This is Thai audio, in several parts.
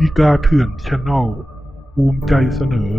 อีกาเถื่อนชแนลภูมิใจเสนอ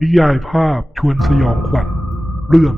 นิยายภาพชวนสยองขวัญเรื่อง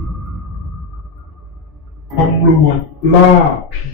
ตำรวจล่าผี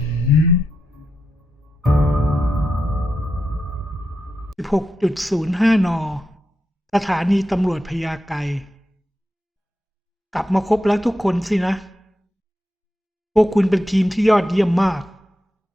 16.05 น สถานีตำรวจพญาไกกลับมาครบแล้วทุกคนสินะ พวกคุณเป็นทีมที่ยอดเยี่ยมมาก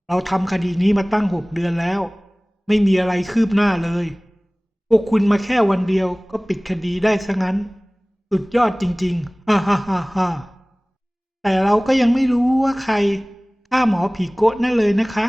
เราทำคดีนี้มาตั้งหกเดือนแล้ว ไม่มีอะไรคืบหน้าเลย พวกคุณมาแค่วันเดียวก็ปิดคดีได้ซะงั้น สุดยอดจริง ๆ ฮ่าฮ่าฮ่าฮ่าแต่เราก็ยังไม่รู้ว่าใครฆ่าหมอผีโกะนั่นเลยนะคะ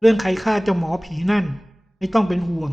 เรื่องใครฆ่าเจ้าหมอผีนั่น ไม่ต้องเป็นห่วง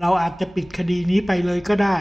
เราอาจจะปิดคดีนี้ไปเลยก็ได้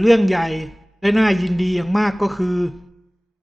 เรื่องใหญ่และน่ายินดีอย่างมากก็คือ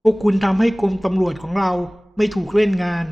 พวกคุณทำให้กรมตำรวจของเราไม่ถูกเล่นงาน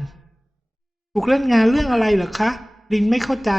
ถูกเล่นงานเรื่องอะไรเหรอคะ ลินไม่เข้าใจ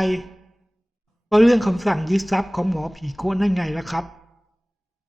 ก็เรื่องคำสั่งยึดทรัพย์ของหมอผีโคนั่นไงล่ะครับ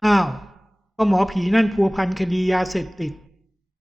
อ้าว ก็หมอผีนั่นพัวพันคดียาเสพติด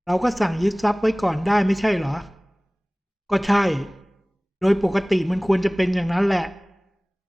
เราก็สั่งยึดทรัพย์ไว้ก่อนได้ไม่ใช่เหรอ ก็ใช่ โดยปกติมันควรจะเป็นอย่างนั้นแหละ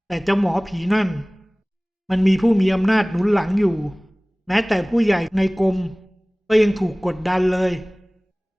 แต่เจ้าหมอผีนั่น มันมีผู้มีอำนาจหนุนหลังอยู่ แม้แต่ผู้ใหญ่ในกรมก็ยังถูกกดดันเลย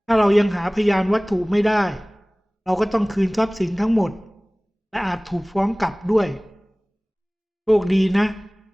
ถ้าเรายังหาพยานวัตถุไม่ได้ เราก็ต้องคืนทรัพย์สินทั้งหมด และอาจถูกฟ้องกลับด้วย โชคดีนะ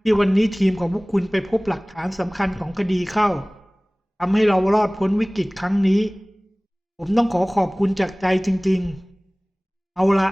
ที่วันนี้ทีมของพวกคุณไปพบหลักฐานสำคัญของคดีเข้าทำให้เรารอดพ้นวิกฤตครั้งนี้ ผมต้องขอขอบคุณจากใจจริง ๆ เอาละ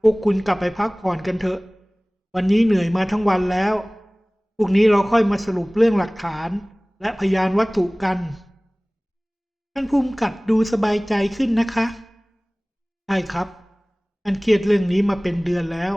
พวกคุณกลับไปพักผ่อนกันเถอะ วันนี้เหนื่อยมาทั้งวันแล้วพรุ่งนี้เราค่อยมาสรุปเรื่องหลักฐานและพยานวัตถุกัน ท่านภูมิกับดูสบายใจขึ้นนะคะ ใช่ครับ อันเครียดเรื่องนี้มาเป็นเดือนแล้ว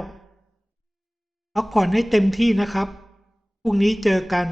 พักผ่อนให้เต็มที่นะครับ พรุ่งนี้เจอกัน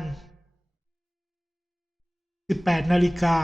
18นาฬิกา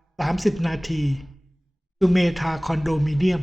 30 นาทีสุเมธาคอนโดมิเนียม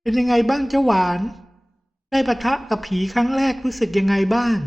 เป็นยังไงบ้างเจ้าหวาน ได้ปะทะกับผีครั้งแรกรู้สึกยังไงบ้าง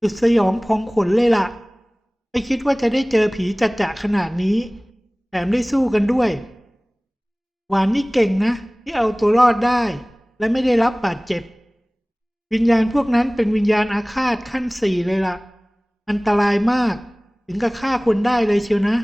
สุดสยองพองขนเลยล่ะ ไม่คิดว่าจะได้เจอผีจัดจะขนาดนี้ แถมได้สู้กันด้วย หวานนี่เก่งนะ ที่เอาตัวรอดได้ และไม่ได้รับบาดเจ็บ วิญญาณพวกนั้นเป็นวิญญาณอาฆาตขั้นสี่เลยล่ะ อันตรายมาก ถึงกับฆ่าคนได้เลยเชียวนะ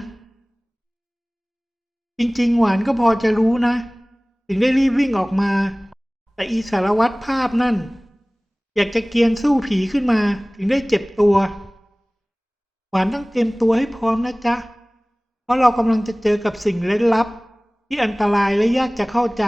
จริงๆ หวานก็พอจะรู้นะ ถึงได้รีบวิ่งออกมา แต่อีสารวัตรภาพนั่น อยากจะเกียนสู้ผีขึ้นมา ถึงได้เจ็บตัว หวานต้องเตรียมตัวให้พร้อมนะจ๊ะ เพราะเรากำลังจะเจอกับสิ่งเร้นลับ ที่อันตรายและยากจะเข้าใจ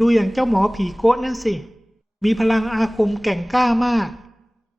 ดูอย่างเจ้าหมอผีโกะนั่นสิ มีพลังอาคมแก่งกล้ามาก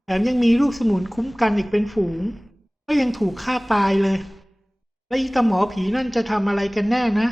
แถมยังมีลูกสมุนคุ้มกันอีกเป็นฝูง ก็ยังถูกฆ่าตายเลย และอีตาหมอผีนั่นจะทำอะไรกันแน่นะ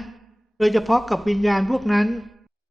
โดยเฉพาะกับวิญญาณพวกนั้น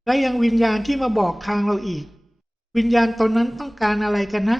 และยังวิญญาณที่มาบอกทางเราอีก วิญญาณตอนนั้นต้องการอะไรกันนะ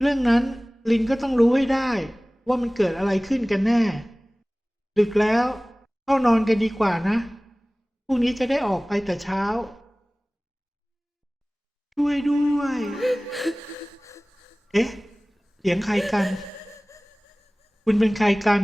เรื่องนั้นลินก็ต้องรู้ให้ได้ว่ามันเกิดอะไรขึ้นกันแน่ ดึกแล้ว เข้านอนกันดีกว่านะพรุ่งนี้จะได้ออกไปแต่เช้า ช่วยด้วย เอ๊ะ เสียงใครกัน คุณเป็นใครกัน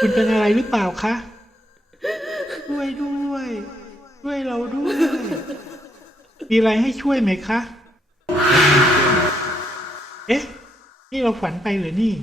คุณเป็นอะไรหรือเปล่าคะ ช่วยด้วย ช่วยเราด้วย มีอะไรให้ช่วยไหมคะ เอ๊ะ นี่เราฝันไปหรือนี่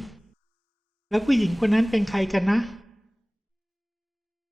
แล้วผู้หญิงคนนั้นเป็นใครกันนะ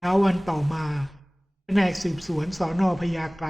ช้าวันต่อมาแผนกสืบสวนสอนอพญาไกร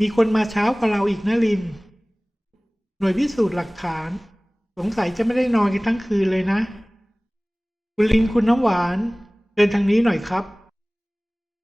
มีคนมาเช้ากว่าเราอีกนะลิน หน่วยพิสูจน์หลักฐาน สงสัยจะไม่ได้นอนกันทั้งคืนเลยนะ คุณลินคุณน้ำหวานเดินทางนี้หน่อยครับ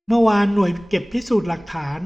เมื่อวานหน่วยเก็บพิสูจน์หลักฐาน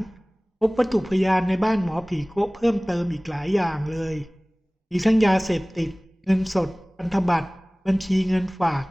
พบวัตถุพยานในบ้านหมอผีโกะเพิ่มเติมอีกหลายอย่างเลย มีทั้งยาเสพติด เงินสดพันธบัตร บัญชีเงินฝาก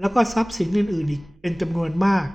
แล้วก็ทรัพย์สินอื่นๆอีกเป็นจำนวนมาก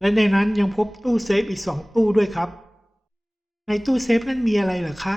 และในนั้นยังพบตู้เซฟอีกสองตู้ด้วยครับ ในตู้เซฟนั้นมีอะไรเหรอคะ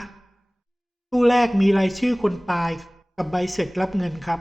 ตู้แรกมีรายชื่อคนตายกับใบเสร็จรับเงินครับ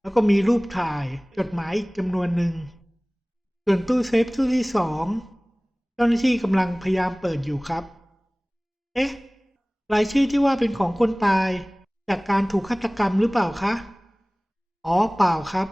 แล้วก็มีรูปถ่ายจดหมายอีกจำนวนหนึ่ง ส่วนตู้เซฟตู้ที่สองเจ้าหน้าที่กำลังพยายามเปิดอยู่ครับ เอ๊ะ รายชื่อที่ว่าเป็นของคนตายจากการถูกฆาตกรรมหรือเปล่าคะ อ๋อเปล่าครับ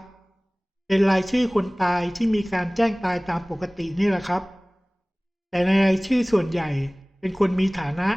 เป็นรายชื่อคนตายที่มีการแจ้งตายตามปกตินี่แหละครับ แต่ในรายชื่อส่วนใหญ่เป็นคนมีฐานะ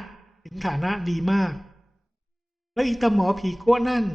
ถึงฐานะดีมาก แล้วอีตาหมอผีโก้นั่น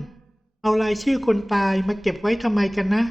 เอารายชื่อคนตายมาเก็บไว้ทำไมกันนะ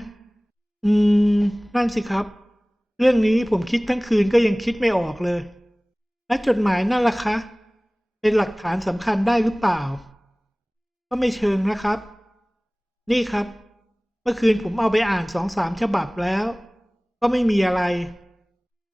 อืม นั่นสิครับ เรื่องนี้ผมคิดทั้งคืนก็ยังคิดไม่ออกเลย และจดหมายนั่นล่ะคะ เป็นหลักฐานสำคัญได้หรือเปล่า ก็ไม่เชิงนะครับ นี่ครับ เมื่อคืนผมเอาไปอ่านสองสามฉบับแล้ว ก็ไม่มีอะไร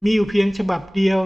มีอยู่เพียงฉบับเดียว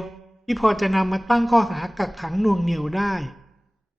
ที่พอจะนำมาตั้งข้อหากักขังหน่วงเหนียวได้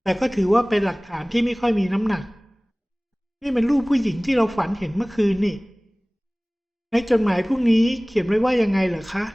แต่ก็ถือว่าเป็นหลักฐานที่ไม่ค่อยมีน้ำหนัก นี่เป็นรูปผู้หญิงที่เราฝันเห็นเมื่อคืนนี่ ในจดหมายพวกนี้เขียนไว้ว่ายังไงเหรอคะ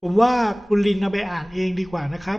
ผมว่าคุณลินเอาไปอ่านเองดีกว่านะครับ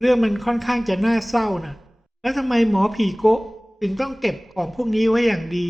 เรื่องมันค่อนข้างจะน่าเศร้านะแล้วทำไมหมอผีโกะถึงต้องเก็บของพวกนี้ไว้อย่างดี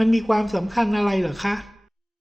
มันมีความสำคัญอะไรเหรอคะ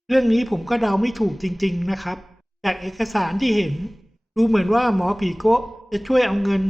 เรื่องนี้ผมก็เดาไม่ถูกจริง ๆนะครับ จากเอกสารที่เห็น ดูเหมือนว่าหมอผีโกะจะช่วยเอาเงิน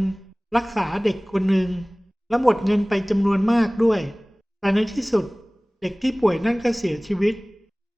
รักษาเด็กคนหนึ่งและหมดเงินไปจำนวนมากด้วย แต่ในที่สุดเด็กที่ป่วยนั่นก็เสียชีวิต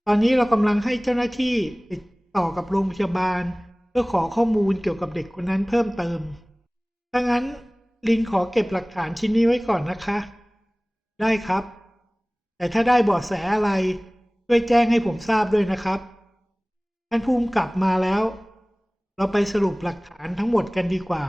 ตอนนี้เรากำลังให้เจ้าหน้าที่ติดต่อกับโรงพยาบาล เพื่อขอข้อมูลเกี่ยวกับเด็กคนนั้นเพิ่มเติม ถ้างั้นลินขอเก็บหลักฐานชิ้นนี้ไว้ก่อนนะคะ ได้ครับ แต่ถ้าได้เบาะแสอะไร ช่วยแจ้งให้ผมทราบด้วยนะครับ ท่านภูมิกลับมาแล้ว เราไปสรุปหลักฐานทั้งหมดกันดีกว่า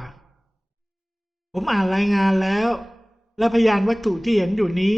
ผมอ่านรายงานแล้ว และพยานวัตถุที่เห็นอยู่นี้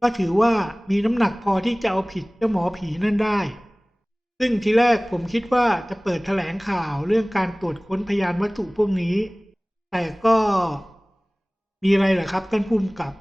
ก็ถือว่ามีน้ำหนักพอที่จะเอาผิดเจ้าหมอผีนั่นได้ ซึ่งทีแรกผมคิดว่าจะเปิดแถลงข่าวเรื่องการตรวจค้นพยานวัตถุพวกนี้ แต่ก็มีอะไรเหรอครับท่านภูมิกับ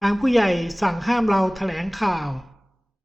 ทางผู้ใหญ่สั่งห้ามเราแถลงข่าว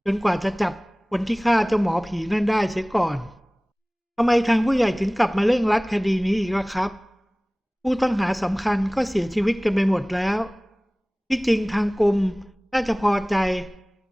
จนกว่าจะจับคนที่ฆ่าเจ้าหมอผีนั่นได้เสียก่อนทำไมทางผู้ใหญ่ถึงกลับมาเร่งรัดคดีนี้อีกล่ะครับ ผู้ต้องหาสำคัญก็เสียชีวิตกันไปหมดแล้ว ที่จริงทางกรมน่าจะพอใจ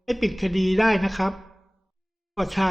ให้ปิดคดีได้นะครับ ก็ใช่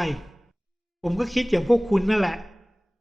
ผมก็คิดอย่างพวกคุณนั่นแหละ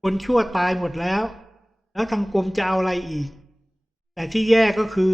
คนชั่วตายหมดแล้ว แล้วทางกรมจะเอาอะไรอีก แต่ที่แย่ก็คือ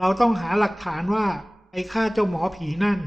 เราต้องหาหลักฐานว่าไอ้ฆ่าเจ้าหมอผีนั่น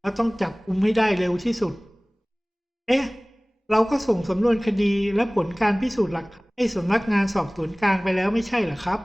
แล้วต้องจับกุมให้ได้เร็วที่สุด เอ๊ะ เราก็ส่งสำนวนคดีและผลการพิสูจน์หลักฐานให้สำนักงานสอบสวนกลางไปแล้วไม่ใช่เหรอครับ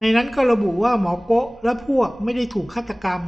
ในนั้นก็ระบุว่าหมอโกะและพวกไม่ได้ถูกฆาตกรรม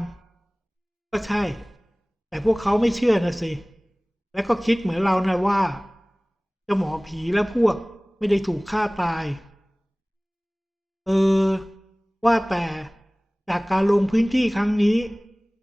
ก็ใช่ แต่พวกเขาไม่เชื่อนะสิ และก็คิดเหมือนเรานะว่าเจ้าหมอผีและพวกไม่ได้ถูกฆ่าตาย เออ ว่าแต่จากการลงพื้นที่ครั้งนี้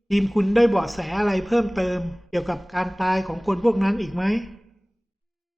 ทีมคุณได้เบาะแสอะไรเพิ่มเติม เกี่ยวกับการตายของคนพวกนั้นอีกไหม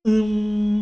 อืม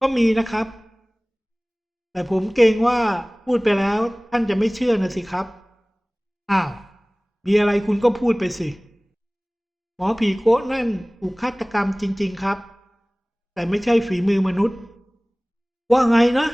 ก็มีนะครับ แต่ผมเกรงว่าพูดไปแล้วท่านจะไม่เชื่อนะสิครับ อ้าว มีอะไรคุณก็พูดไปสิ หมอผีโกะนั่นถูกฆาตกรรมจริง ๆ ครับ แต่ไม่ใช่ฝีมือมนุษย์ ว่าไงนะ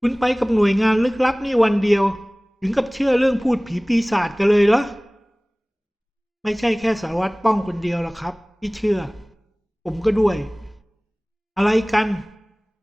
คุณไปกับหน่วยงานลึกลับนี่วันเดียว ถึงกับเชื่อเรื่องพูดผีปีศาจกันเลยเหรอ ไม่ใช่แค่สารวัตรป้องคนเดียวหรอกครับ ที่เชื่อ ผมก็ด้วย อะไรกัน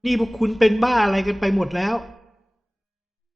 นี่พวกคุณเป็นบ้าอะไรกันไปหมดแล้ว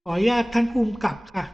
ขออนุญาตท่านภูมิกับค่ะ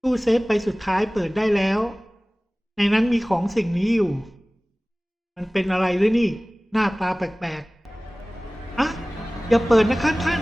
ตู้เซฟไปสุดท้ายเปิดได้แล้ว ในนั้นมีของสิ่งนี้อยู่ มันเป็นอะไรหรือนี่ หน้าตาแปลกๆอะอย่าเปิดนะคะท่าน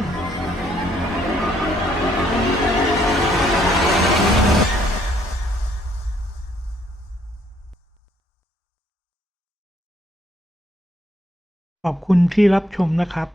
ขอบคุณที่รับชมนะครับ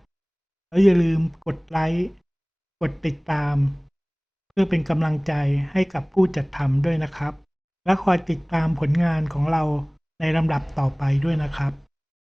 แล้วอย่าลืมกดไลค์ กดติดตาม เพื่อเป็นกำลังใจให้กับผู้จัดทำด้วยนะครับ และคอยติดตามผลงานของเราในลำดับต่อไปด้วยนะครับ